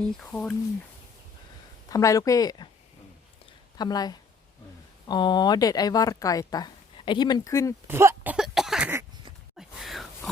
มีคนทำไรลูกพี่ทำไร อ๋อ เด็ดไอวาร์ไก่ตะไอที่มันขึ้น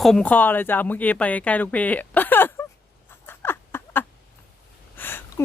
ขมคอเลยจ้ะเมื่อกี้ไปใกล้ลูกพี่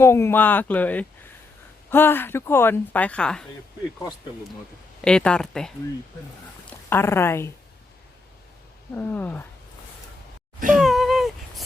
งงมากเลยเฮ้ทุกคนไปค่ะเอตาร์เตอะไรเออ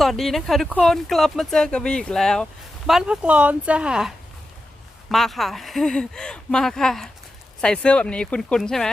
วัสดีนะคะทุกคนกลับมาเจอกับวีอีกแล้ว บ้านพักร้อนจ้ามาค่ะ มาค่ะ ใส่เสื้อแบบนี้คุณๆใช่ไหม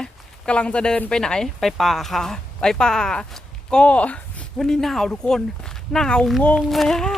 กำลังจะเดินไปไหนไปป่าค่ะ ไปป่า ก็วันนี้หนาวทุกคนหนาวงงเลยอะ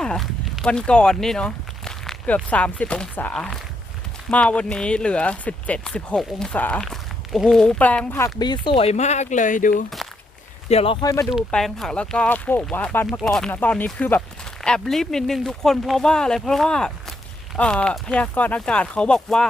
วันก่อนนี่เนาะเกือบ 30 องศา มาวันนี้เหลือ 17 16 องศา โอ้โห แปลงผักบีสวยมากเลยดู ดี๋ยวเราค่อยมาดูแปลงผักแล้วก็พวกว่าบ้านพักร้อนนะตอนนี้คือแบบแอบรีบนิดนึงทุกคนเพราะว่าอะไรเพราะว่าพยากรณ์อากาศเขาบอกว่า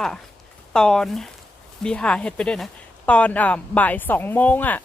ตอนบีหาเห็ดไปด้วยนะ ตอนอบ่ายสองโมงอะ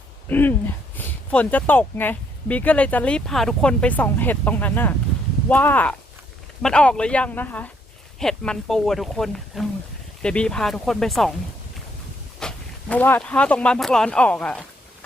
ฝนจะตกไงบีก็เลยจะรีบพาทุกคนไปส่องเห็ดตรงนั้นอะ ว่ามันออกหรือยังนะคะ เห็ดมันปูอะทุกคนเดี๋ยวบีพาทุกคนไปส่อง เพราะว่าถ้าตรงบ้านพักร้อนออกอะ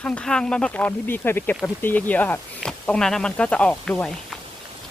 ข้างๆบ้านพักร้อนที่บีเคยไปเก็บกับพี่ตีเยอะๆค่ะ ตรงนั้นนะมันก็จะออกด้วย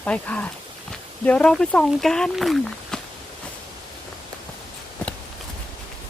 ไปค่ะ เดี๋ยวเราไปส่องกัน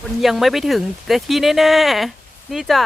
มันยังไม่ไปถึงแต่ที่แน่ๆ นี่จ้ะ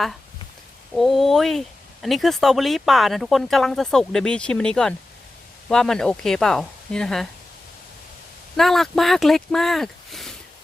โอ้ย อันนี้คือสตรอเบอรี่ป่านะทุกคนกำลังจะสุกเดี๋ยวบีชิมอันนี้ก่อน ว่ามันโอเคเปล่า นี่นะคะ น่ารักมากเล็กมาก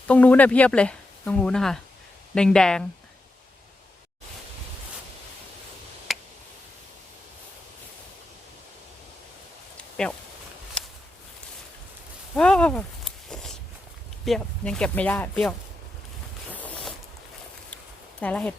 ตรงนู้นน่ะเพียบเลย ตรงนู้นนะคะ แดงๆ เปรี้ยวอ้าว เปรี้ยวยังเก็บไม่ได้ เปรี้ยวไหนละเห็ด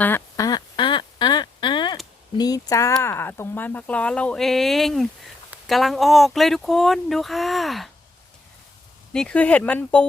อะอะอะอะอะนี่จ้า ตรงบ้านพักร้อนเราเองกำลังออกเลยทุกคนดูค่ะ นี่คือเห็ดมันปู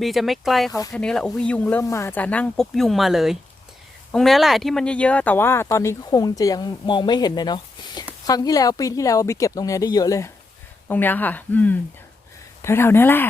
บีจะไม่ใกล้เขาแค่นี้แหละโอ้ยยุงเริ่มมาจะนั่งปุ๊บยุงมาเลย ตรงนี้แหละที่มันเยอะๆแต่ว่าตอนนี้ก็คงจะยังมองไม่เห็นเลยเนาะ ครั้งที่แล้วปีที่แล้วบีเก็บตรงเนี้ยได้เยอะเลย ตรงเนี้ยค่ะ อืมแถวๆเนี้ยแหละ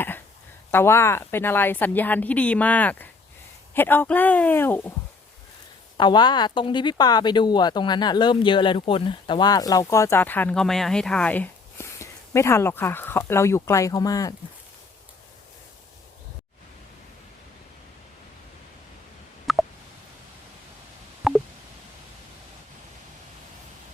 แต่ว่าเป็นอะไรสัญญาณที่ดีมาก เห็ดออกแล้ว แต่ว่าตรงที่พี่ปาไปดูอะตรงนั้นอะเริ่มเยอะแล้วทุกคน แต่ว่าเราก็จะทันเขาไหมอะให้ทาย ไม่ทันหรอกค่ะเขาเราอยู่ไกลเขามาก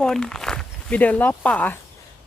คนไปเดินรอบป่า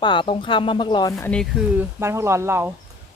ป่าตรงข้ามบ้านพักร้อน อันนี้คือบ้านพักร้อนเรา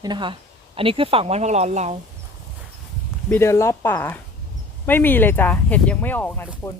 นี่นะคะ อันนี้คือฝั่งบ้านพักร้อนเราบีเดินรอบป่า ไม่มีเลยจ้ะ เห็ดยังไม่ออกนะทุกคน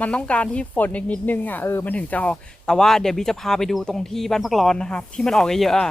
มันต้องการที่ฝนอีกนิดนึงอะ เออ มันถึงจะออก แต่ว่าเดี๋ยวบีจะพาไปดูตรงที่บ้านพักร้อนนะครับที่มันออกเยอะๆอะ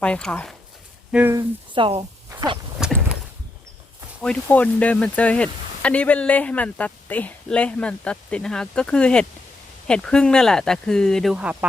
ไปค่ะ หนึ่ง สองสามโอ้ยทุกคนเดินมาเจอเห็ด อันนี้เป็นเลมันตัดติ เลมันตัดตินะคะ ก็คือเห็ด เห็ดพึ่งนั่นแหละ แต่คือดูค่ะไป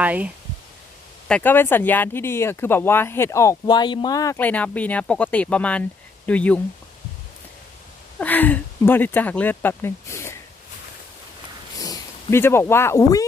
แต่ก็เป็นสัญญาณที่ดีค่ะคือแบบว่าเห็ดออกไวมากเลยนะปีเนี้ยปกติประมาณดูยุง บริจาคเลือดแป๊บหนึ่งบีจะบอกว่า อุ้ย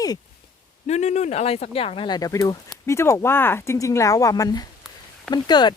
นู่นนู่นนู่นอะไรสักอย่างนั่นแหละเดี๋ยวไปดูบีจะบอกว่าจริง ๆ แล้วอะมันมันเกิด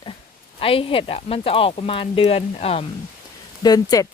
ไอเห็ดอะ มันจะออกประมาณเดือนเอ่อเดือนเจ็ด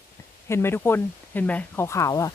เห็นไหมทุกคนเห็นไหมขาวๆอะ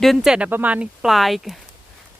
เดือนเจ็ดอะประมาณปลาย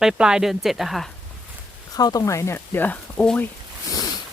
ปลายปลายเดือนเจ็ดอะค่ะ เข้าตรงไหนเนี่ย เดี๋ยว โอ้ย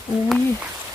โอ้ย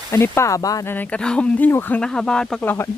อันนี้ป่าบ้านอันนั้นกระท่อมที่อยู่ข้างหน้าบ้านปักหลอน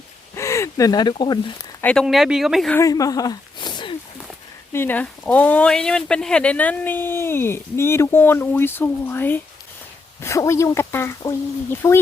เดี๋ยวนะทุกคน ไอ้ตรงเนี้ยบีก็ไม่เคยมา นี่นะ โอ้ยนี่มันเป็นเห็ดไอ้นั่นนี่ นี่ทุกคนอุ้ยสวยอุ้ยยุงกัดตาอุ้ยฟุย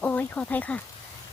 โอ้ยขออภัยค่ะ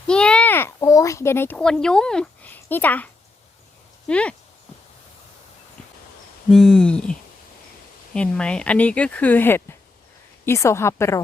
เนี่ย โอ้ยเดี๋ยวในทุกคนยุงนี่จ้ะอืมนี่ เห็นไหม อันนี้ก็คือเห็ดอิโซฮาเปโร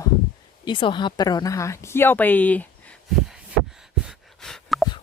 อิโซฮาเปโรนะคะ ที่เอาไป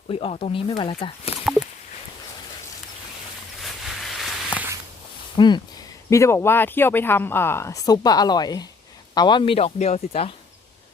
อุ้ยออกตรงนี้ไม่ไหวแล้วจ้ะ อืมบีจะบอกว่าที่เอาไปทำอ่าซุปอะอร่อย แต่ว่ามีดอกเดียวสิจ๊ะ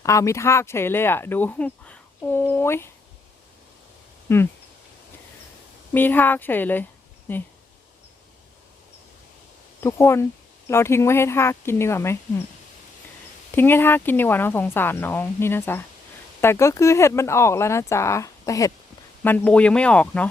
อ้าวมีทากเฉยเลยอะดู โอ้ย อืม มีทากเฉยเลย นี่ ทุกคน เราทิ้งไว้ให้ทากกินดีกว่าไหมทิ้งให้ทากกินดีกว่าน้องสงสารน้องนี่นะจ๊ะแต่ก็คือเห็ดมันออกแล้วนะจ๊ะแต่เห็ดมันปูยังไม่ออกเนาะ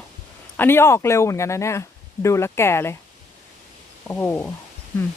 อันนี้ออกเร็วเหมือนกันนะเนี่ย ดูแลแก่เลย โอ้โหอืม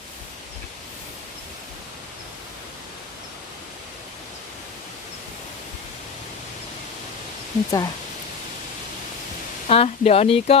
นี่จ้ะอะเดี๋ยวอันนี้ก็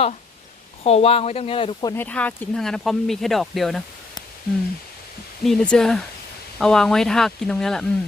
ขอวางไว้ตรงนี้เลยทุกคนให้ท่ากินทางนั้นนะเพราะมันมีแค่ดอกเดียวนะ อืม นี่นะเจอเอาวางไว้ทากินตรงนี้แหละอืม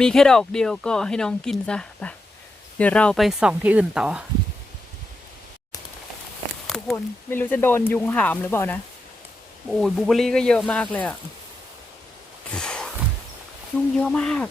มีแค่ดอกเดียวก็ให้น้องกินซะไปเดี๋ยวเราไปส่องที่อื่นต่อ ทุกคนไม่รู้จะโดนยุงหามหรือเปล่านะโอ้ยบูเบอรี่ก็เยอะมากเลยอะยุงเยอะมาก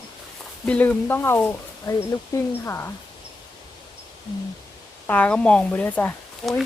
บีลืมต้องเอาไอ้ลูกกิ้งค่ะตาก็มองไปด้วยจ้ะโอ้ย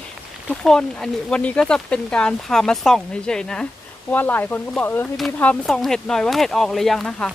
ทุกคนอันนี้วันนี้ก็จะเป็นการพามาส่องเฉยๆนะ ว่าหลายคนก็บอกเออให้พี่พามส่องเห็ดหน่อยว่าเห็ดออกหรือยังนะคะ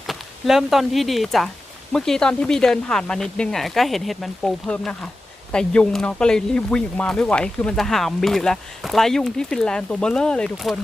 เริ่มต้นที่ดีจ้ะเมื่อกี้ตอนที่บีเดินผ่านมานิดนึงอะก็เห็นเห็ดมันปูเพิ่มนะคะ แต่ยุงเนาะก็เลยรีบวิ่งออกมาไม่ไหว คือมันจะหามบีอยู่แล้วลายยุงที่ฟินแลนด์ตัวเบลเลอร์เลยทุกคน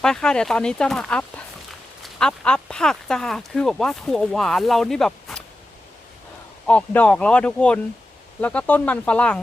ไปค่ะเดี๋ยวตอนนี้จะมาอัพอัพอัพผักจ้าคือแบบว่าถั่วหวานเรานี่แบบออกดอกแล้วอะทุกคน แล้วก็ต้นมันฝรั่ง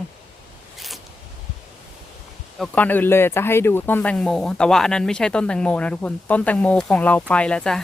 เดี๋ยวก่อนอื่นเลยจะให้ดูต้นแตงโม แต่ว่าอันนั้นไม่ใช่ต้นแตงโมนะทุกคนต้นแตงโมของเราไปแล้วจ้ะ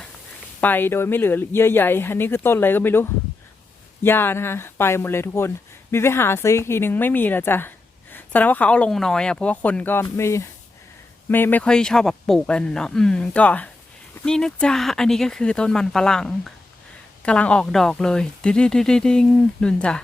ไปโดยไม่เหลือเยื่อใยอันนี้คือต้นอะไรก็ไม่รู้หญ้านะคะไปหมดเลยทุกคน มีไปหาซื้ออีกทีนึงไม่มีแล้วจ้ะแสดงว่าเขาเอาลงน้อยอะเพราะว่าคนก็ไม่ไม่ไม่ค่อยชอบแบบปลูกกันเนาะอืมก็นี่นะจ๊ะอันนี้ก็คือต้นมันฝรั่งกำลังออกดอกเลยดิดิดิดิดิงนุนจ้ะ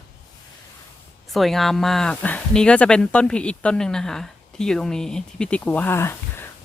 สวยงามมาก นี่ก็จะเป็นต้นพริกอีกต้นหนึ่งนะคะ ที่อยู่ตรงนี้ที่พี่ติ๊กว่า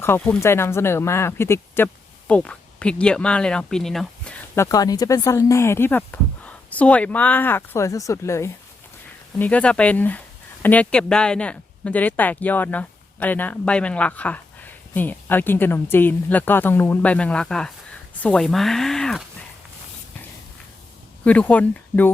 เขาภูมิใจนำเสนอมากพี่ติ๊กจะปลูกพริกเยอะมากเลยเนาะปีนี้เนาะแล้วก็อันนี้จะเป็นสะระแหน่ที่แบบสวยมากสวยสุดๆเลย อันนี้ก็จะเป็นอันนี้เก็บได้เนี่ย มันจะได้แตกยอดเนาะอะไรนะใบแมงลักค่ะ นี่เอากินขนมจีน แล้วก็ตรงนู้นใบแมงลักค่ะ สวยมาก คือทุกคนดู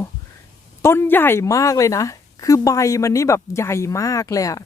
ต้นใหญ่มากเลยนะ คือใบมันนี่แบบใหญ่มากเลยอะ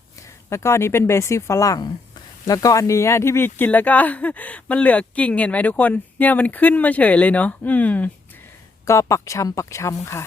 แล้วก็อันนี้เป็นเบซิลฝรั่ง แล้วก็อันนี้อะที่บีกินแล้วก็ มันเหลือกิ่งเห็นไหมทุกคน เนี่ยมันขึ้นมาเฉยเลยเนาะอืม ก็ปักชำปักชำค่ะ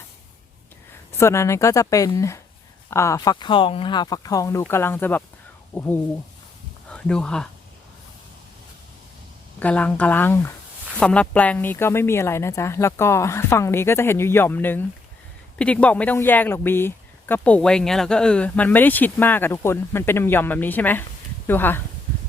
ส่วนอันนั้นก็จะเป็นอ่าฟักทองนะคะฟักทองดูกำลังจะแบบโอ้โหดูค่ะกำลังกำลังสำหรับแปลงนี้ก็ไม่มีอะไรนะจ๊ะ แล้วก็ฝั่งนี้ก็จะเห็นอยู่หย่อมนึงพี่ติ๊กบอกไม่ต้องแยกหรอกบี ก็ปลูกไว้อย่างเงี้ยแล้วก็เออ มันไม่ได้ชิดมากอะทุกคน มันเป็นย่อมๆแบบนี้ใช่ไหมดูค่ะ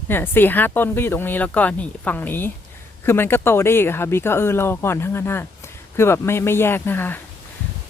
เนี่ยสี่ห้าต้นก็อยู่ตรงนี้แล้วก็นี่ฝั่งนี้ คือมันก็โตได้อีกค่ะ บีก็เออรอก่อนทั้งนั้นอะคือแบบไม่ไม่แยกนะคะ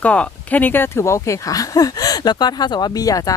ก็แค่นี้ก็ถือว่าโอเคค่ะ แล้วก็ถ้าสมมติว่าบีอยากจะ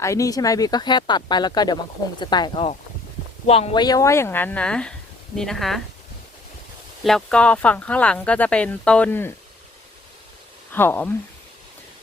ไอ้นี่ใช่ไหมบีก็แค่ตัดไปแล้วก็เดี๋ยวมันคงจะแตกออก หวังไว้ว่าอย่างนั้นนะ นี่นะคะ แล้วก็ฝั่งข้างหลังก็จะเป็นต้นหอม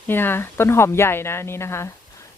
นี่นะคะต้นหอมใหญ่นะนี่นะคะ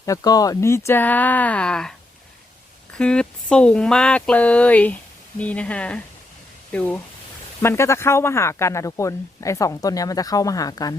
แล้วก็นี่จ้า คือสูงมากเลย นี่นะคะดู มันก็จะเข้ามาหากันนะทุกคน ไอ้สองต้นเนี้ยมันจะเข้ามาหากัน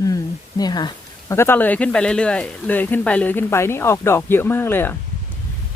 อืมนี่ค่ะ มันก็จะเลยขึ้นไปเรื่อยๆเลยขึ้นไปเลยขึ้นไปนี่ออกดอกเยอะมากเลยอะ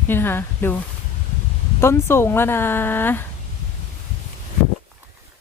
นี่นะคะดู ต้นสูงแล้วนะ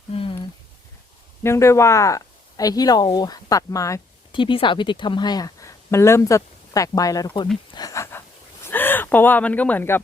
อืมเนื่องด้วยว่า ไอ้ที่เราตัดมา ที่พี่สาวพี่ติ๊กทำให้อะ มันเริ่มจะแตกใบแล้วทุกคน เพราะว่ามันก็เหมือนกับ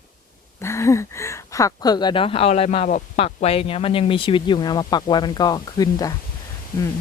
ผักเผือกอะเนาะเอาอะไรมาแบบปักไว้อย่างเงี้ย มันยังมีชีวิตอยู่ไงมาปักไว้มันก็ขึ้นจ้ะอืม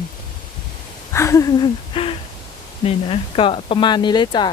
นี่นะ ก็ประมาณนี้เลยจ้ะ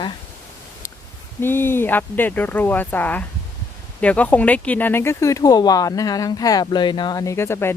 นี่อัปเดตรัวจ้ะเดี๋ยวก็คงได้กินอันนั้นก็คือถั่วหวานนะคะ ทั้งแถบเลยเนาะอันนี้ก็จะเป็น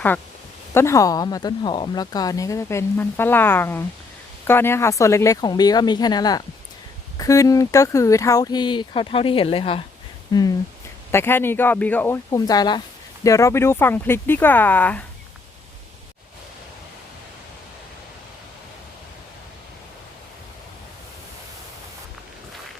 ผัก ต้นหอมอะต้นหอมแล้วก็อันนี้ก็จะเป็นมันฝรั่งก็เนี่ยค่ะส่วนเล็กๆของบีก็มีแค่นั้นแหละขึ้นก็คือเท่าที่เท่าที่เห็นเลยค่ะ อืม แต่แค่นี้ก็บีก็โอ๊ยภูมิใจละเดี๋ยวเราไปดูฝั่งพลิกดีกว่า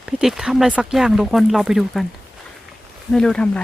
พี่ติ๊กทำอะไรสักอย่างทุกคนเราไปดูกัน ไม่รู้ทำอะไร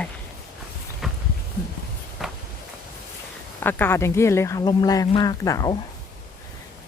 อากาศอย่างที่เห็นเลยค่ะ ลมแรงมากหนาว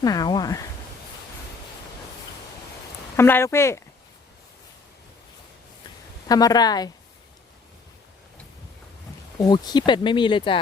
หนาวอะทำไรลูกพี่ทำอะไร โอ้ขี้เป็ดไม่มีเลยจ้ะ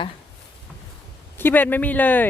ขี้เป็ดไม่มีเลย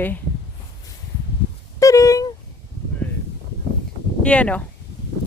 ติ๊ดิงเฮียเนาะ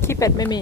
ขี้เป็ดไม่มี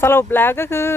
สรุปแล้วก็คือ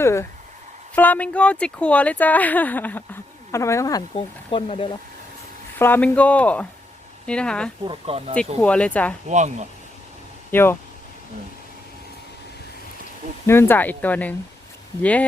ฟลามิงโกจิกขัวเลยจ้า เอาทำไมต้องหันก้นมาด้วยล่ะฟลามิงโกนี่นะคะ Purkaa จิกขัวเลยจ้ะ langat. โยอืมนู่นจ้ะอีกตัวหนึ่งเย้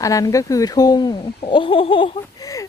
อันนั้นก็คือทุ่ง โอ้โห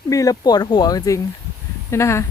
บีแล้วปวดหัวจริงๆนี่นะคะ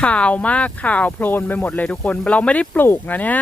ข่าวมากข่าวโพลนไปหมดเลยทุกคน เราไม่ได้ปลูกนะเนี่ย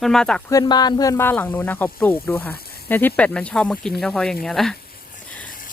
มันมาจากเพื่อนบ้านเพื่อนบ้านหลังนู้นนะเขาปลูกดูค่ะ ในที่เป็ดมันชอบมากินก็เพราะอย่างเงี้ยแหละ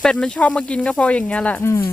เป็ดมันชอบมากินก็เพราะอย่างเงี้ยแหละ อืม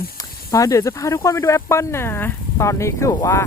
พอเดี๋ยวจะพาทุกคนไปดูแอปเปิลนะ ตอนนี้คือแบบว่า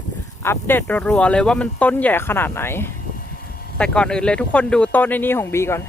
อัปเดตรัวๆเลยว่ามันต้นใหญ่ขนาดไหน แต่ก่อนอื่นเลยทุกคนดูต้นในนี่ของบีก่อน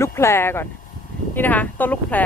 ลูกแพรก่อน นี่นะคะ ต้นลูกแพร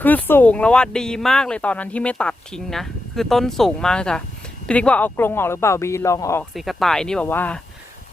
คือสูงแล้วว่าดีมากเลยตอนนั้นที่ไม่ตัดทิ้งนะ คือต้นสูงมากจ้ะพี่ติ๊กว่าเอากรงออกหรือเปล่าบีลองออกสิกระต่ายนี่แบบว่า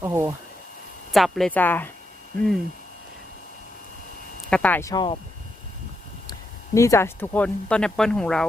โอ้โห จับเลยจ้าอืม กระต่ายชอบ นี่จ้ะทุกคนต้นแอปเปิลของเรา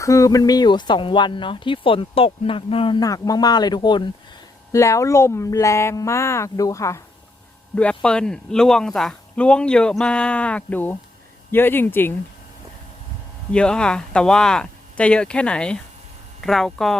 คือมันมีอยู่สองวันเนาะที่ฝนตกหนักหนักมาก ๆ เลยทุกคน แล้วลมแรงมากดูค่ะ ดูแอปเปิลร่วงจ้ะร่วงเยอะมากดู เยอะจริง ๆ เยอะค่ะ แต่ว่าจะเยอะแค่ไหน เราก็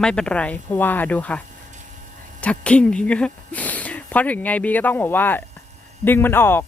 ไม่เป็นไร เพราะว่าดูค่ะจักกิ่งนี่ก็พอถึงไงบีก็ต้องบอกว่า ดึงมันออก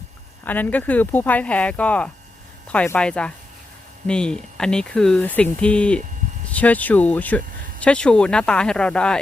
อันนั้นก็คือผู้พ่ายแพ้ก็ถอยไปจ้ะ นี่อันนี้คือสิ่งที่เชิดชูเชิดชูหน้าตาให้เราได้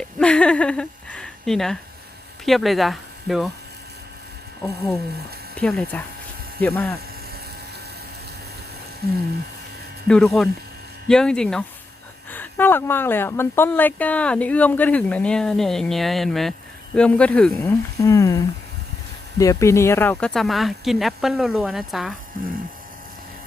นี่นะ เพียบเลยจ้ะดูโอ้โห เพียบเลยจ้ะ เยอะมาก อืม ดูทุกคน เยอะจริงๆเนาะ น่ารักมากเลยอะมันต้นเล็กอะนี่เอื้อมก็ถึงนะเนี่ย เนี่ยอย่างเงี้ย เห็นไหม เอื้อมก็ถึง อืม เดี๋ยวปีนี้เราก็จะมากินแอปเปิลรัวๆนะจ๊ะ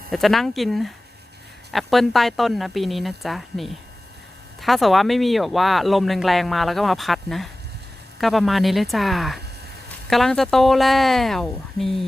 เดี๋ยวจะนั่งกินแอปเปิลใต้ต้นนะปีนี้นะจ๊ะนี่ ถ้าสมมติว่าไม่มีแบบว่าลมแรงๆมาแล้วก็มาพัดนะ ก็ประมาณนี้เลยจ้ากำลังจะโตแล้ว นี่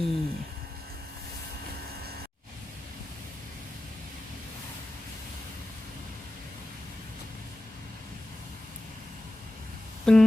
ปึ้ง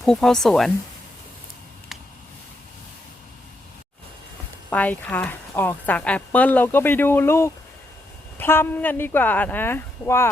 ผู้เฝ้าสวน ไปค่ะ ออกจากแอปเปิลเราก็ไปดูลูกพลัมกันดีกว่านะ ว่า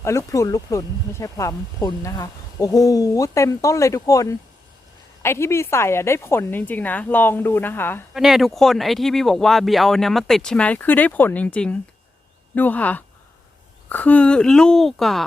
เออลูกพลุนลูกพลุนไม่ใช่พลัมพลุนนะคะ โอ้โหเต็มต้นเลยทุกคน ไอที่บีใส่อะได้ผลจริง ๆ นะ ลองดูนะคะก็เนี่ยทุกคนไอที่บีบอกว่าบีเอาเนี่ยมาติดใช่ไหมคือได้ผลจริง ๆ ดูค่ะ คือลูกอะ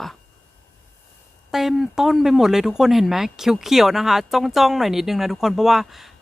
เต็มต้นไปหมดเลยทุกคนเห็นไหมเขียวๆนะคะ จ้องๆหน่อยนิดนึงนะทุกคนเพราะว่า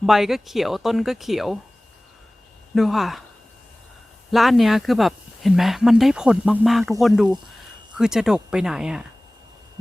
ใบก็เขียวต้นก็เขียว ดูค่ะ แล้วอันเนี้ยคือแบบเห็นไหมมันได้ผลมาก ๆ ทุกคนดู คือจะดกไปไหนอะ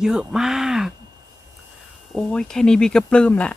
เยอะมาก โอ้ยแค่นี้บีก็ปลื้มแหละ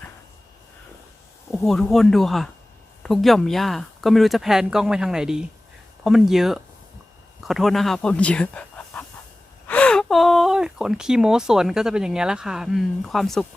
โอ้โห ทุกคนดูค่ะ ทุกหย่อมหญ้าก็ไม่รู้จะแพนกล้องไปทางไหนดี เพราะมันเยอะ ขอโทษนะคะเพราะมันเยอะ โอ้ยคนขี้โม้สวนก็จะเป็นอย่างเงี้ยแหละค่ะ อืม ความสุข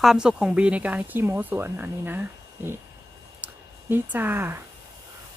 ความสุขของบีในการขี้โม้สวนอันนี้นะ นี่นี่จ้า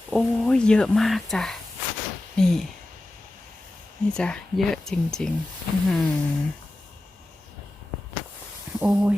โอ้ยเยอะมากจ้ะ นี่ นี่จ้ะ เยอะจริงๆ อือหือโอ้ย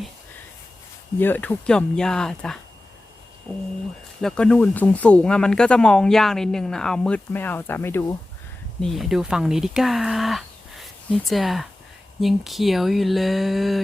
เยอะทุกหย่อมหญ้าจ้ะ โอ้ยแล้วก็นู่นสูงๆอะ มันก็จะมองยากนิดนึงนะ เอามืดไม่เอาจ้ะ ไม่ดู นี่ดูฝั่งนี้ดิกา นี่จ้ะ ยังเขียวอยู่เล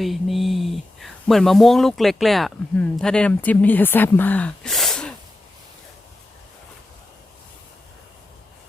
ย นี่ เหมือนมะม่วงลูกเล็กเลยอะถ้าได้น้ำจิ้มนี่จะแซ่บมาก อื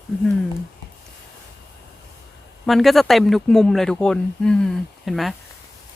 ้อหือ มันก็จะเต็มทุกมุมเลยทุกคน อืม เห็นไหม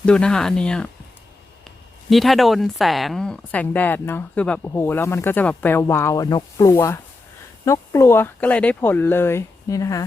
ดูนะคะอันเนี้ยนี่ถ้าโดนแสงแสงแดดเนาะคือแบบโอ้โหแล้วมันก็จะแบบแวววาวอะนกกลัว นกกลัวก็เลยได้ผลเลย นี่นะคะ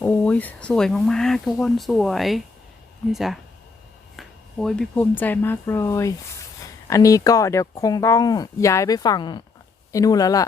โอ้ยสวยมากๆ ทุกคนสวย นี่จ้ะโอ้ยพี่ภูมิใจมากเลย อันนี้ก็เดี๋ยวคงต้องย้ายไปฝั่งไอ้นู่นแล้วล่ะ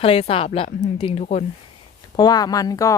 ทะเลสาบแล้วจริงๆทุกคน เพราะว่ามันก็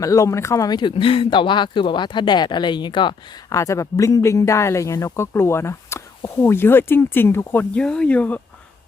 มันลมมันเข้ามาไม่ถึง แต่ว่าคือแบบว่าถ้าแดดอะไรอย่างเงี้ยก็อาจจะแบบบลิงบลิงได้อะไรเงี้ยนกก็กลัวเนาะโอ้โหเยอะจริง ๆ ทุกคนเยอะเยอะ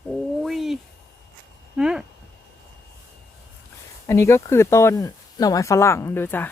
อุ้ยอันนี้ก็คือต้นหน่อไม้ฝรั่งดูจ้ะ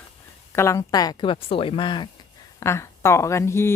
กำลังแตกคือแบบสวยมากอะต่อกันที่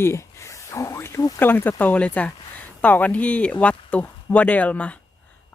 โอ้ยลูกกำลังจะโตเลยจ้ะต่อกันที่วัตตุวาเดลมา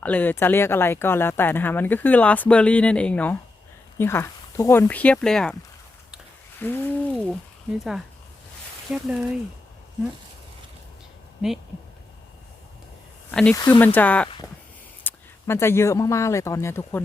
หรือจะเรียกอะไรก็แล้วแต่นะคะ มันก็คือราสเบอร์รี่นั่นเองเนาะ นี่ค่ะ ทุกคนเพียบเลยอะอู้นี่จ้ะเพียบเลยนี่ อันนี้คือมันจะมันจะเยอะมาก ๆ เลยตอนเนี้ยทุกคน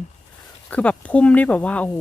คือแบบพุ่มนี่แบบว่า โอ้โห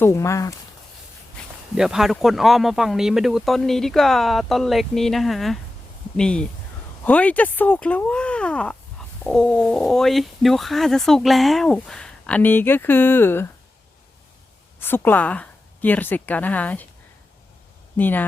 สูงมาก เดี๋ยวพาทุกคนอ้อมมาฝั่งนี้มาดูต้นนี้ดีกว่า ต้นเล็กนี้นะคะ นี่ เฮ้ย จะสุกแล้วว่าโอ้ย ดูค่ะจะสุกแล้ว อันนี้ก็คือ สุกลาเกียรสิกานะคะ นี่นะ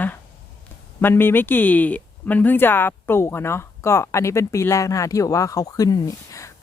มันมีไม่กี่ มันเพิ่งจะปลูกอะเนาะก็อันนี้เป็นปีแรกนะคะที่แบบว่าเขาขึ้น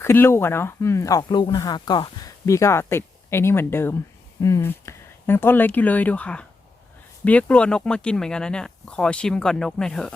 ขึ้นลูกอะเนาะอืมออกลูกนะคะ ก็บีก็ติดไอ้นี่เหมือนเดิม อืมยังต้นเล็กอยู่เลยดูค่ะบีก็กลัวนกมากินเหมือนกันนะเนี่ย ขอชิมก่อนนกหน่อยเถอะ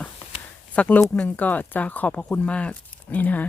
สักลูกหนึ่งก็จะขอบพระคุณมากนี่นะคะ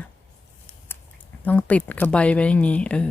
ต้องติดกับใบไปอย่างนี้ เออ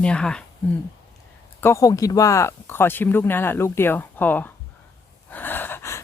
เนี่ยค่ะ อืม ก็คงคิดว่าขอชิมลูกนี้แหละลูกเดียว พอ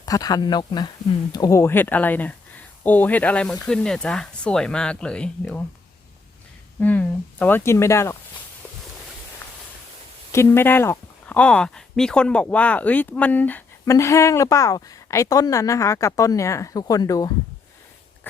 ถ้าทันนกนะอืมโอ้โหเห็ดอะไรเนี่ยโอ้เห็ดอะไรมันขึ้นเนี่ยจ้ะสวยมากเลยเดี๋ยวอืม แต่ว่ากินไม่ได้หรอก กินไม่ได้หรอกอ๋อมีคนบอกว่า เอ้ยมันมันแห้งหรือเปล่า ไอ้ต้นนั้นนะคะ กับต้นเนี้ย ทุกคนดู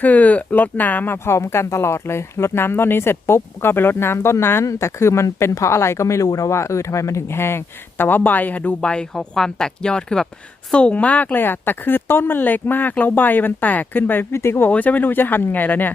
คือรดน้ำมาพร้อมกันตลอดเลยรดน้ำต้นนี้เสร็จปุ๊บก็ไปรดน้ำต้นนั้น แต่คือมันเป็นเพราะอะไรก็ไม่รู้นะว่าเออทำไมมันถึงแห้ง แต่ว่าใบค่ะดูใบเขาความแตกยอดคือแบบสูงมากเลยอะแต่คือต้นมันเล็กมากแล้วใบมันแตกขึ้นไปพี่ติ๊กก็บอกว่าจะไม่รู้จะทำยังไงแล้วเนี่ย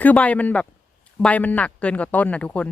คือใบมันแบบใบมันหนักเกินกว่าต้นนะทุกคน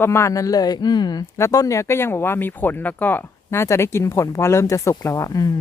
ประมาณนั้นเลย อืม แล้วต้นเนี้ยก็ยังบอกว่ามีผลแล้วก็น่าจะได้กินผลเพราะเริ่มจะสุกแล้วอะอืม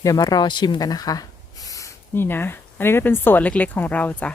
เดี๋ยวมารอชิมกันนะคะ นี่นะ อันนี้ก็เป็นส่วนเล็กๆของเราจ้ะ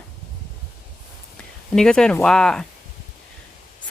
อันนี้ก็จะเป็นแบบว่า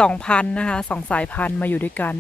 สองพันนะคะสองสายพันธุ์มาอยู่ด้วยกัน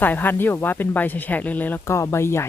สายพันธุ์ที่แบบว่าเป็นใบแฉกๆเลยๆแล้วก็ใบใหญ่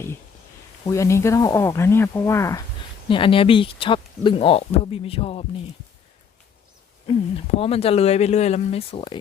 อุ้ยอันนี้ก็ต้องเอาออกนะเนี่ย เพราะว่าเนี่ยอันเนี้ยบีชอบดึงออกเพราะบีไม่ชอบนี่เพราะมันจะเลื้อยไปเรื่อยแล้วมันไม่สวย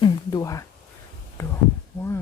อืดูค่ะ ดูว้า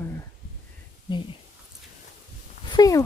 นี่ฟิว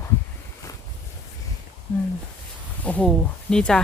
อืม โอ้โห นี่จ้ะ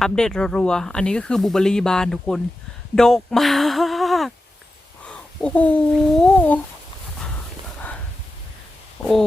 อัปเดตรัวๆ อันนี้ก็คือบูเบอรี่บานทุกคน ดกมาก โอ้โห โอ้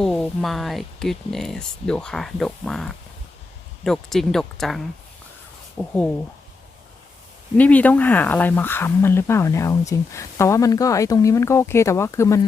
my goodness ดูค่ะ ดกมาก ดกจริง ดกจัง โอ้โห นี่พี่ต้องหาอะไรมาค้ำมันหรือเปล่าเนี่ยเอาจริงๆแต่ว่ามันก็ไอ้ตรงนี้มันก็โอเค แต่ว่าคือมัน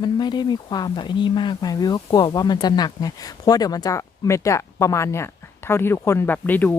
มันไม่ได้มีความแบบไอ้นี่มากไหมวิวก็กลัวว่ามันจะหนักไง เพราะว่าเดี๋ยวมันจะเม็ดอะประมาณเนี้ย ท่าที่ทุกคนแบบได้ดู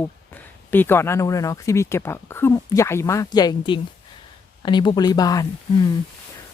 ปีก่อนหน้านู้นเลยเนาะที่บีเก็บอะคือใหญ่มากใหญ่จริงๆ อันนี้บูเบอรี่บาน อืม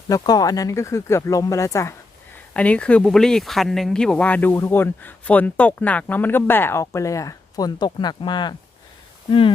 แล้วก็อันนั้นก็คือเกือบล้มไปแล้วจ้ะอันนี้คือบูเบอรี่อีกพันหนึ่งที่บอกว่าดูทุกคนฝนตกหนักแล้วมันก็แบะออกไปเลยอะฝนตกหนักมาก อืม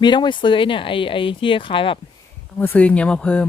บีต้องไปซื้อไอเนี่ยไอไอที่คล้ายแบบต้องไปซื้ออย่างเงี้ยมาเพิ่ม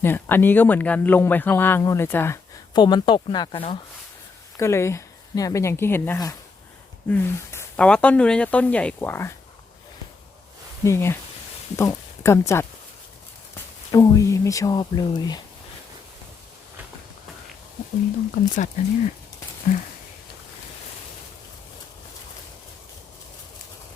เนี่ย อันนี้ก็เหมือนกันลงไปข้างล่างนู่นเลยจ้ะฝนมันตกหนักอะเนาะก็เลย เนี่ยเป็นอย่างที่เห็นนะคะ อืม แต่ว่าต้นนู้นจะต้นใหญ่กว่า นี่ไง ต้องกำจัด โอ้ย ไม่ชอบเลยโอ้ยต้องกำจัดนะเนี่ย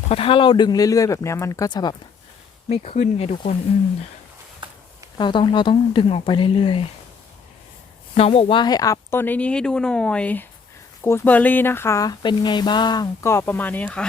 เพราะถ้าเราดึงเรื่อยๆ แบบเนี้ย มันก็จะแบบไม่ขึ้นไงทุกคน อืม เราต้องเราต้องดึงออกไปเรื่อยๆ น้องบอกว่าให้อัพต้นไอ้นี้ให้ดูหน่อย กูสเบอร์รี่นะคะ เป็นไงบ้างก็ประมาณนี้ค่ะ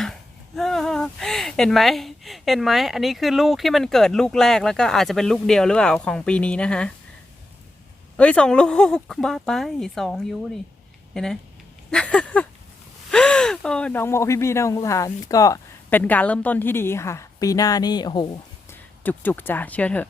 เห็นไหมเห็นไหมอันนี้คือลูกที่มันเกิดลูกแรกแล้วก็อาจจะเป็นลูกเดียวหรือเปล่าของปีนี้นะคะเอ้ยสองลูกบ้าไปสองยูนี่ เห็นไหมโอ้น้องโมพี่บีน้องสารก็เป็นการเริ่มต้นที่ดีค่ะ ปีหน้านี่โอ้โหจุกๆจ้ะเชื่อเถอะ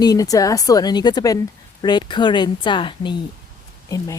นี่นะจ๊ะ ส่วนอันนี้ก็จะเป็น red currant จ้ะ นี่ เห็นไหม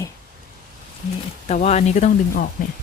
นี่แต่ว่าอันนี้ก็ต้องดึงออกเนี่ย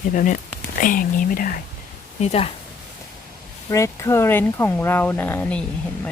เห็นแบบเนี้ยอ้ยอย่างนี้ไม่ได้ นี่จ้ะ red currant ของเรานะ นี่เห็นไหม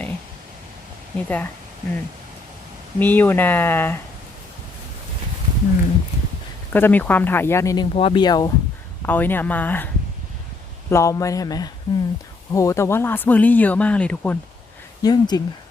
นี่จ้ะ อืม มีอยู่นะอืม ก็จะมีความถ่ายยากนิดนึง เพราะว่าเบียว เอาไอ้เนี่ยมา ล้อมไว้ใช่ไหมอืมโห แต่ว่าราสเบอร์รี่เยอะมากเลยทุกคน เยอะจริงๆ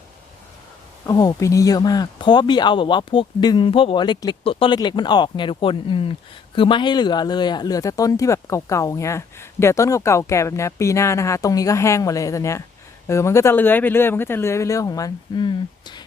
โอ้โห ปีนี้เยอะมาก เพราะว่าบีเอาแบบว่าพวกดึงพวกแบบว่าเล็กๆต้นเล็ก ๆ มันออกไงทุกคน อืม คือไม่ให้เหลือเลยอะเหลือแต่ต้นที่แบบเก่าๆเงี้ย เดี๋ยวต้นเก่าๆแก่แบบเนี้ย ปีหน้านะคะ ตรงนี้ก็แห้งหมดเลยตอนเนี้ย เออ มันก็จะเลื้อยไปเรื่อย มันก็จะเลื้อยไปเรื่อยของมัน อืม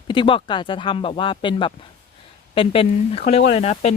พี่ติ๊กบอกกะจะทำแบบว่าเป็นแบบ เป็นเป็นเขาเรียกว่าอะไรนะ เป็น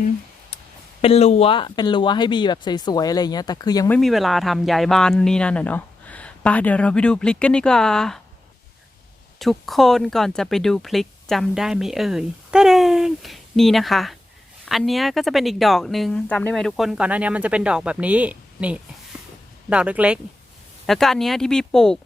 เป็นรั้ว เป็นรั้วให้บีแบบสวยๆอะไรเงี้ย แต่คือยังไม่มีเวลาทำย้ายบ้านนี่นั่นน่ะเนาะไป้าเดี๋ยวเราไปดูพลิกกันดีกว่า ทุกคนก่อนจะไปดูพลิกจำได้ไหมเอ่ยตะเดงนี่นะคะ อันนี้ก็จะเป็นอีกดอกหนึ่งจำได้ไหมทุกคนก่อนหน้านี้มันจะเป็นดอกแบบนี้นี่ ดอกเล็กๆ แล้วก็อันนี้ที่บีปลูก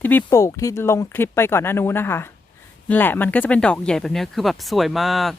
ที่บีปลูกที่ลงคลิปไปก่อนหน้านู้นนะคะนั่แหละมันก็จะเป็นดอกใหญ่แบบนี้คือแบบสวยมาก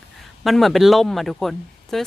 มันเหมือนเป็นล่มอะทุกคน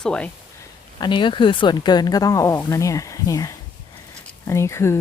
สวยๆอันนี้ก็คือส่วนเกินก็ต้องเอาออกนะเนี่ยเนี่ย อันนี้คือ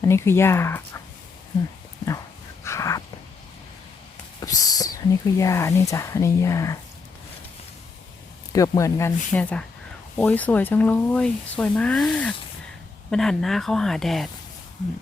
อันนี้คือหญ้าอืมเอา ขาดอุ๊ปส์อันนี้คือหญ้าอันนี่จ้ะ อันนี้หญ้า เกือบเหมือนกันเนี่ยจ้ะ โอ้ยสวยจังเลย สวยมาก มันหันหน้าเข้าหาแดดอืม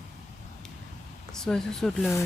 สวยสุดๆเลย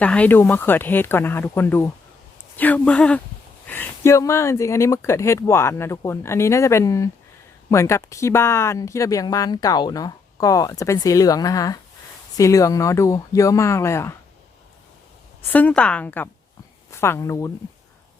จะให้ดูมะเขือเทศก่อนนะคะ ทุกคนดู เยอะมาก เยอะมากจริง อันนี้มะเขือเทศหวานนะทุกคน อันนี้น่าจะเป็นเหมือนกับที่บ้านที่ระเบียงบ้านเก่าเนาะ ก็จะเป็นสีเหลืองนะคะ สีเหลืองเนาะดูเยอะมากเลยอะ่ะซึ่งต่างกับฝั่งนู้น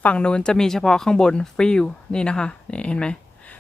ฝั่งนู้นจะมีเฉพาะข้างบนฟิวนี่นะคะนี่เห็นไหม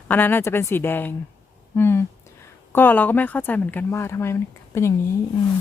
อันนั้นน่าจจะเป็นสีแดง อืม ก็เราก็ไม่เข้าใจเหมือนกันว่าทำไมมันเป็นอย่างนี้ อืม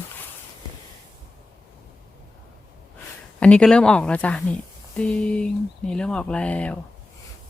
อันนี้ก็เริ่มออกแล้วจ้ะนี่ ติงนี่เริ่มออกแล้ว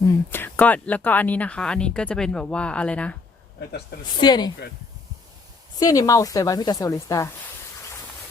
อืมก็แล้วก็อันนี้นะคะ อันนี้ก็จะเป็นแบบว่าอะไรนะ Ei tästä nyt Sieni. oikein. เซียนี่เมาส์ vai mikä se oli sitä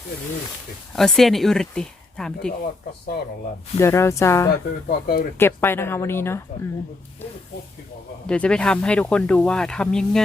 Sieni yritti. เออเซียนี่อุรติถามพี่ติ๊ก Meillä alkaa saunan lämpö. เดี๋ยวเราจะ Täytyy nyt alkaa yrittää. เก็บไปนะคะวันนี้เนาะอืม Tullut potkimaan vähän. เดี๋ยวจะไปทำให้ทุกคนดูว่าทำยังไง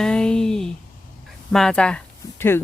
มาจะถึง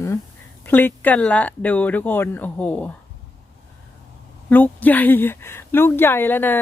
พลิกกันละดูทุกคน โอ้โห ลูกใหญ่ ลูกใหญ่แล้วนะ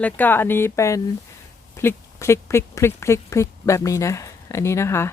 แล้วก็อันนี้เป็นพลิกพลิกพลิกพลิกพลิกพลิกแบบนี้นะ อันนี้นะคะ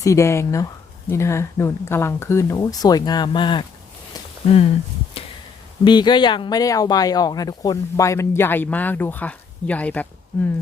สีแดงเนาะนี่นะคะนุ่นกำลังขึ้นโอ้สวยงามมาก อืมบีก็ยังไม่ได้เอาใบออกนะทุกคนใบมันใหญ่มากดูค่ะ ใหญ่แบบ อืม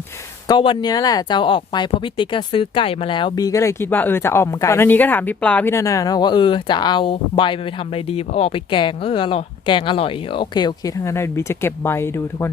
ก็วันเนี้ยแหละจะเอาออกไปเพราะพี่ติ๊กก็ซื้อไก่มาแล้ว บีก็เลยคิดว่าเออจะอ่อมไก่ตอนนี้ก็ถามพี่ปลาพี่นานาเนอะว่าเออจะเอาใบมันไปทำอะไรดีเอาออกไปแกงเอออร่อยแกงอร่อยโอเคโอเคทั้างนั้นเดี๋ยวบีจะเก็บใบดูทุกคน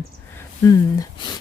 อืม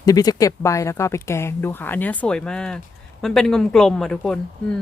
เดี๋ยวบีจะเก็บใบแล้วก็เอาไปแกงดูค่ะ อันเนี้ยสวยมาก มันเป็นกลมๆอะทุกคน อืม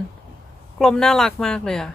กลมน่ารักมากเลยอะ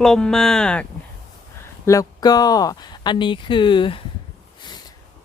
กลมมาก แล้วก็อันนี้คือ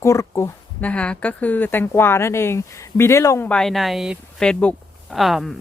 กุรกุ นะคะ ก็คือแตงกวานั่นเอง บีได้ลงไปใน Facebook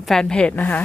แฟนเพจนะคะ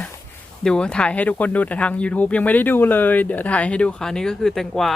ดูถ่ายให้ทุกคนดูแต่ทาง YouTube ยังไม่ได้ดูเลย เดี๋ยวถ่ายให้ดูค่ะ นี่ก็คือแตงกวา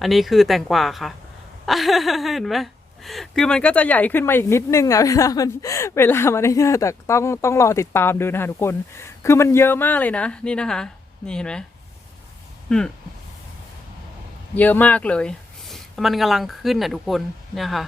อันนี้คือแตงกวาค่ะ เห็นไหมคือมันก็จะใหญ่ขึ้นมาอีกนิดนึงอะเวลามันเวลามันได้เนี่ยแต่ต้องต้องรอติดตามดูนะคะทุกคน คือมันเยอะมากเลยนะ นี่นะคะ นี่เห็นไหมอืมเยอะมากเลย มันกำลังขึ้นอะทุกคนเนี่ยค่ะ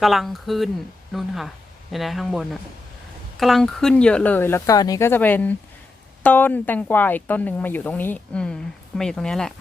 กำลังขึ้นนู่นค่ะเห็นไหมข้างบนอะกำลังขึ้นเยอะเลย แล้วก็อันนี้ก็จะเป็นต้นแตงกวาอีกต้นหนึ่งมาอยู่ตรงนี้ อืมมาอยู่ตรงนี้แหละ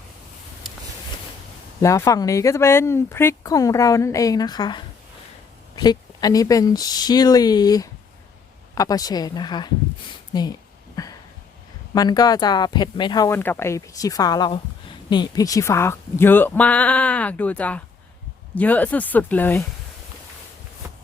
แล้วฝั่งนี้ก็จะเป็นพริกของเรานั่นเองนะคะ พริกอันนี้เป็นชิลีอัปเชนนะคะ นี่ มันก็จะเผ็ดไม่เท่ากันกับไอ้พริกชี้ฟ้าเรา นี่พริกชี้ฟ้าเยอะมากดูจ้ะ เยอะสุดๆเลย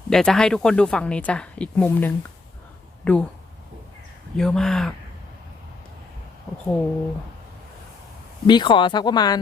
เดี๋ยวจะให้ทุกคนดูฝั่งนี้จ้ะ อีกมุมหนึ่ง ดู เยอะมาก โอ้โห บีขอสักประมาณ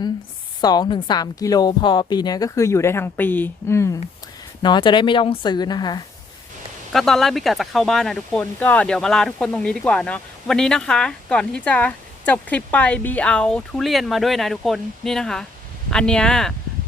สองถึงสามกิโลพอปีนี้ก็คืออยู่ได้ทั้งปี อืมเนาะจะได้ไม่ต้องซื้อนะคะก็ตอนแรกพี่กะจะเข้าบ้านนะทุกคนก็เดี๋ยวมาลาทุกคนตรงนี้ดีกว่าเนาะวันนี้นะคะ ก่อนที่จะจบคลิปไปบีเอาทุเรียนมาด้วยนะทุกคนนี่นะคะ อันเนี้ย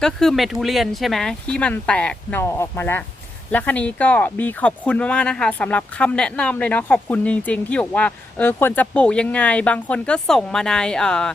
ก็คือเมทุเรียนใช่ไหมที่มันแตกหน่อออกมาแล้ว และคันนี้ก็บีขอบคุณมากๆนะคะสำหรับคำแนะนำเลยเนาะขอบคุณจริง ๆ ที่บอกว่าเออควรจะปลูกยังไง บางคนก็ส่งมาในเอ่อ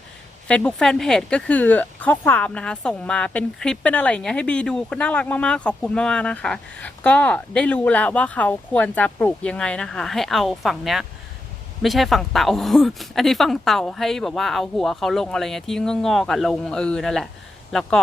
Facebook Fanpage ก็คือข้อความนะคะ ส่งมาเป็นคลิปเป็นอะไรอย่างเงี้ยให้บีดูก็น่ารักมากๆ ขอบคุณมากๆนะคะ ก็ได้รู้แล้วว่าเขาควรจะปลูกยังไงนะคะ ให้เอาฝั่งเนี้ยไม่ใช่ฝั่งเต่า อันนี้ฝั่งเต่าให้แบบว่าเอาหัวเขาลงอะไรเงี้ยที่งอๆกๆอะลงเออนั่นแหละ แล้วก็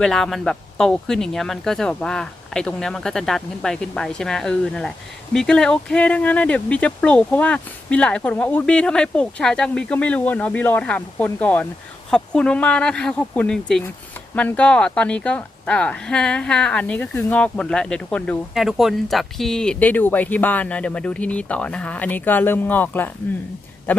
เวลามันแบบโตขึ้นอย่างเงี้ยมันก็จะแบบว่าไอ้ตรงเนี้ยมันก็จะดันขึ้นไปขึ้นไปใช่ไหมเออนั่นแหละบีก็เลยโอเคถ้างั้นนะเดี๋ยวบีจะปลูกเพราะว่ามีหลายคนว่าอุ้ยบีทำไมปลูกช้าจังบีก็ไม่รู้เนาะบีรอถามทุกคนก่อน ขอบคุณมากๆนะคะ ขอบคุณจริง ๆ มันก็ตอนนี้ก็เอ่อห้าห้าอันนี้ก็คืองอกหมดแล้วเดี๋ยวทุกคนดูเนี่ยทุกคนจากที่ได้ดูไปที่บ้านนะเดี๋ยวมาดูที่นี่ต่อนะคะ อันนี้ก็เริ่มงอกแล้วอืมแต่ไ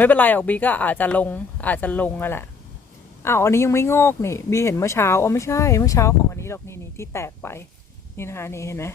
ม่เป็นไรหรอกบีก็อาจจะลงอาจจะลงอะแหละ อ้าวอันนี้ยังไม่งอกนี่บีเห็นเมื่อเช้าอ๋อไม่ใช่เมื่อเช้าของอันนี้หรอกนี่นี่ที่แตกไป นี่นะคะนี่เห็นไหม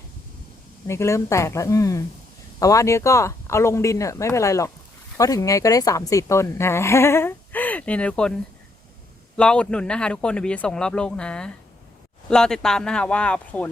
อันนี้ก็เริ่มแตกแล้ว อืม แต่ว่าอันนี้ก็เอาลงดินเนอะไม่เป็นไรหรอก เพราะถึงไงก็ได้สามสี่ต้นนะนี่นะทุกคนรออุดหนุนนะคะ ทุกคนบีจะส่งรอบโลกนะรอติดตามนะคะว่าผล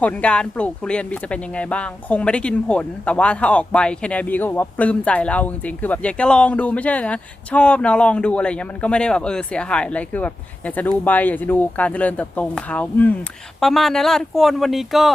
ผลการปลูกทุเรียนบีจะเป็นยังไงบ้าง คงไม่ได้กินผล แต่ว่าถ้าออกใบแคเนียบีก็บอกว่าปลื้มใจแล้วเอาจริงๆ คือแบบอยากจะลองดูไม่ใช่นะ ชอบนะลองดูอะไรเงี้ยมันก็ไม่ได้แบบเออเสียหายอะไรคือแบบอยากจะดูใบ อยากจะดูการเจริญเติบโตของเขาอืมประมาณนั้นละทุกคนวันนี้ก็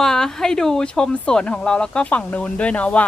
มาให้ดูชมสวนของเราแล้วก็ฝั่งนู้นด้วยนะว่า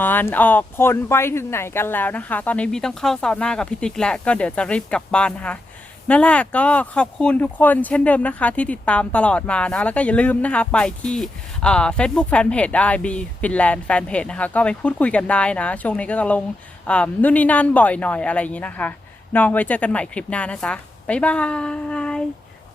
มันออกผลไปถึงไหนกันแล้วนะคะ ตอนนี้บีต้องเข้าซาวน่ากับพี่ติ๊กแล้วก็เดี๋ยวจะรีบกลับบ้านนะคะ นั่นแหละก็ขอบคุณทุกคนเช่นเดิมนะคะ ที่ติดตามตลอดมานะ แล้วก็อย่าลืมนะคะ ไปที่เฟซบุ๊กแฟนเพจได้บีฟินแลนด์แฟนเพจนะคะ ก็ไปพูดคุยกันได้นะ ช่วงนี้ก็จะลงนู่นนี่นั่นบ่อยหน่อยอะไรอย่างนี้นะคะนองไว้เจอกันใหม่คลิปหน้านะจ๊ะบ๊ายบาย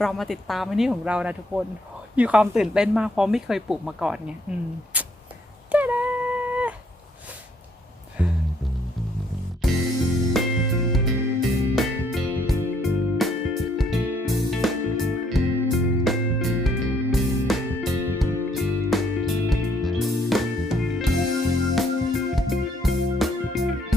เรามาติดตามอันนี้ของเรานะทุกคน มีความตื่นเต้นมากเพราะไม่เคยปลูกมาก่อนไงอืม